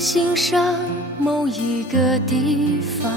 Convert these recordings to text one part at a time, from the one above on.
心上某一个地方，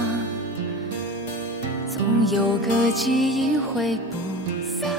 总有个记忆会不散。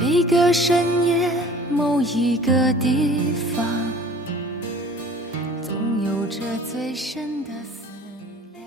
每个深夜某一个地方，总有着最深的思量。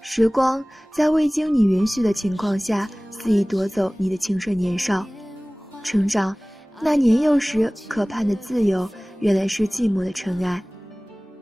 时光在未经你允许的情况下，肆意夺走你的青春年少。成长，那年幼时可盼的自由，原来是寂寞的尘埃。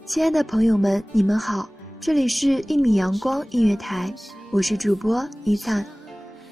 亲爱的朋友们，你们好，这里是一米阳光音乐台，我是主播一灿。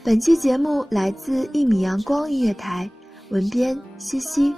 本期节目来自一米阳光音乐台，文编西西。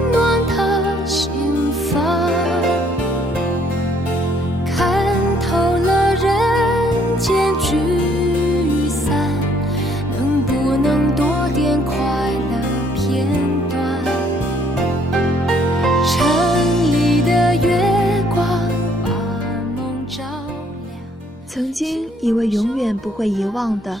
不会遗忘的，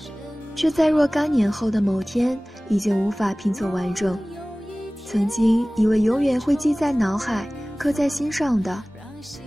却在若干年后的某天已经无法拼凑完整。曾经以为永远会记在脑海、刻在心上的，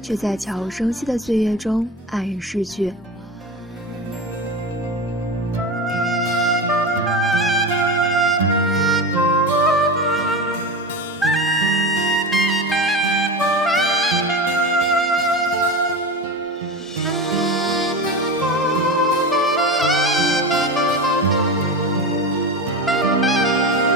却在悄无声息的岁月中黯然逝去。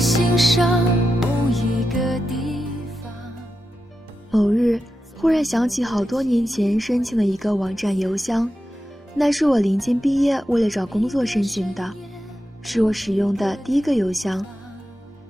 心上某一个地方。某日，忽然想起好多年前申请的一个网站邮箱，那是我临近毕业为了找工作申请的，是我使用的第一个邮箱，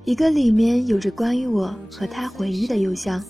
一个里面有着关于我和他回忆的邮箱。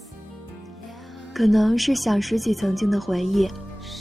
可能是想拾起曾经的回忆，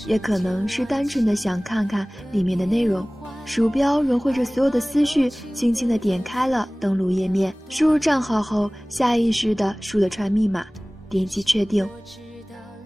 也可能是单纯的想看看里面的内容。鼠标融汇着所有的思绪，轻轻地点开了登录页面，输入账号后，下意识地输了串密码，点击确定。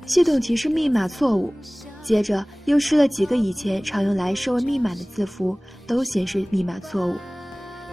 系统提示密码错误，接着又试了几个以前常用来设为密码的字符，都显示密码错误。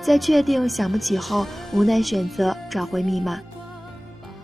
在确定想不起后，无奈选择找回密码。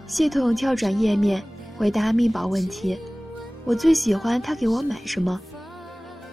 系统跳转页面，回答密保问题。我最喜欢他给我买什么？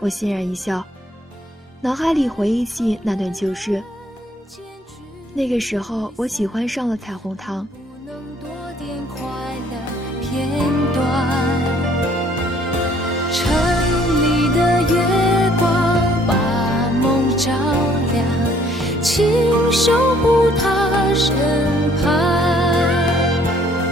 我欣然一笑，脑海里回忆起那段旧事。那个时候，我喜欢上了彩虹糖。不能多点快乐片段。城里的月光把梦照亮，请守护它身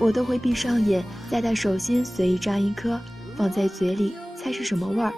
我都会闭上眼，在他手心随意扎一颗，放在嘴里，猜是什么味儿。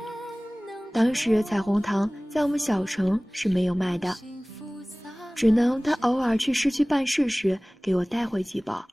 当时彩虹糖在我们小城是没有卖的，只能他偶尔去市区办事时给我带回几包。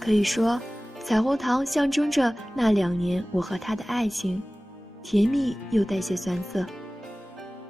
可以说，彩虹糖象征着那两年我和他的爱情，甜蜜又带些酸涩。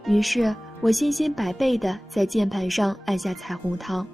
于是我信心百倍地在键盘上按下彩虹糖，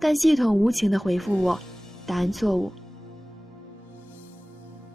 但系统无情地回复我。答案错误。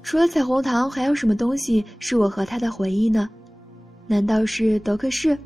除了彩虹糖，还有什么东西是我和他的回忆呢？难道是德克士？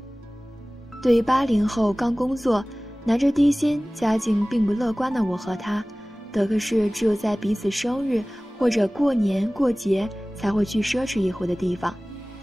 对于八零后刚工作、拿着低薪、家境并不乐观的我和他，德克士只有在彼此生日或者过年过节才会去奢侈一回的地方，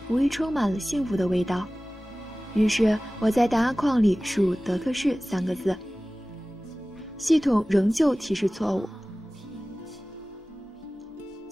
无疑充满了幸福的味道。于是我在答案框里输入“德克士”三个字，系统仍旧提示错误。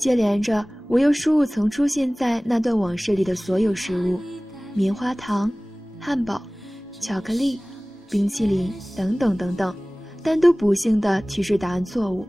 接连着，我又输入曾出现在那段往事里的所有食物：棉花糖、汉堡、巧克力、冰淇淋等等等等，但都不幸的提示答案错误。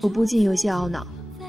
我不禁有些懊恼，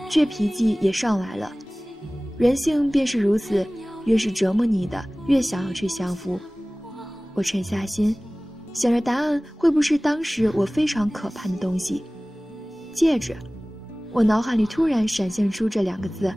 倔脾气也上来了。人性便是如此，越是折磨你的，越想要去降服。我沉下心，想着答案会不会是当时我非常可盼的东西——戒指。我脑海里突然闪现出这两个字，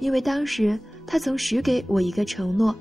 因为当时他曾许给我一个承诺，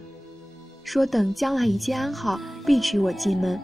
说等将来一切安好，必娶我进门。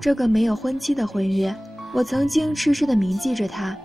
这个没有婚期的婚约，我曾经痴痴的铭记着它。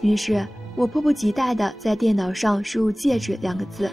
于是我迫不及待的在电脑上输入“戒指”两个字，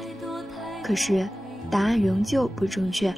可是答案仍旧不正确。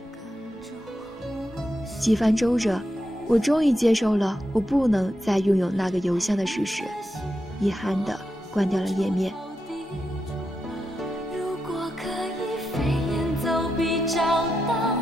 几番周折。我终于接受了我不能再拥有那个邮箱的事实，遗憾的关掉了页面。如果可以飞檐走壁找到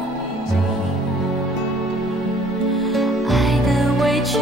你，爱的委屈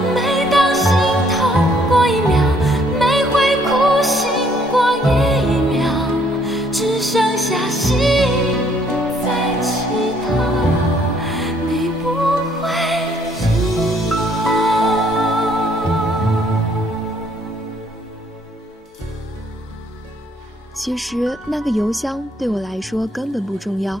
其实那个邮箱对我来说根本不重要，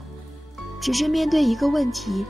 只是面对一个问题，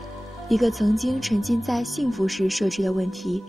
一个曾经沉浸在幸福时设置的问题，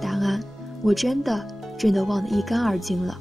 答案我真的真的忘得一干二净了。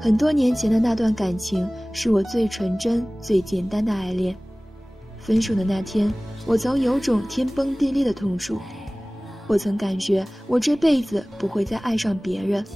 很多年前的那段感情是我最纯真、最简单的爱恋，分手的那天，我曾有种天崩地裂的痛楚，我曾感觉我这辈子不会再爱上别人。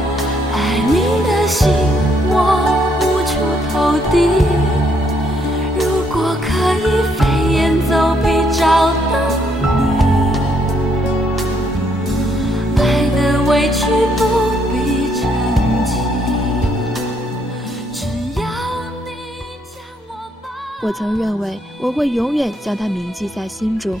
我曾认为我会永远将他铭记在心中，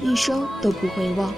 一生都不会忘。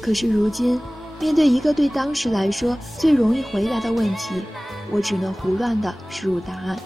可是如今，面对一个对当时来说最容易回答的问题，我只能胡乱地输入答案，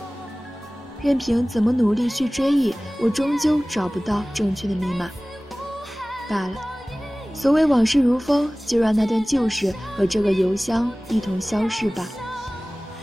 任凭怎么努力去追忆，我终究找不到正确的密码。罢了。所谓往事如风，就让那段旧事和这个邮箱一同消逝吧。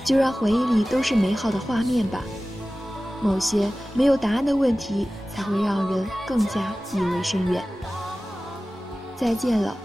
就让回忆里都是美好的画面吧。某些没有答案的问题，才会让人更加意味深远。再见了，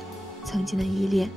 曾经的依恋。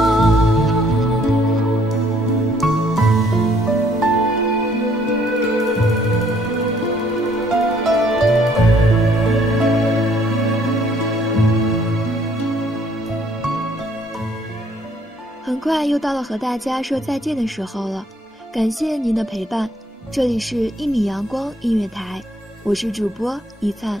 又到了和大家说再见的时候了，感谢您的陪伴。这里是一米阳光音乐台，我是主播一灿，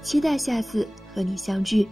期待下次和你相聚。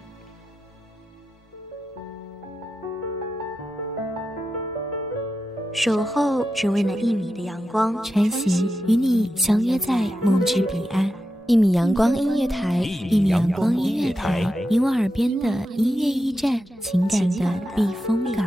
守候只为那一米的阳光，穿行与你相约在梦之彼岸。一米阳光音乐台，一米阳光音乐台，你我耳边的音乐驿站，情感的避风港。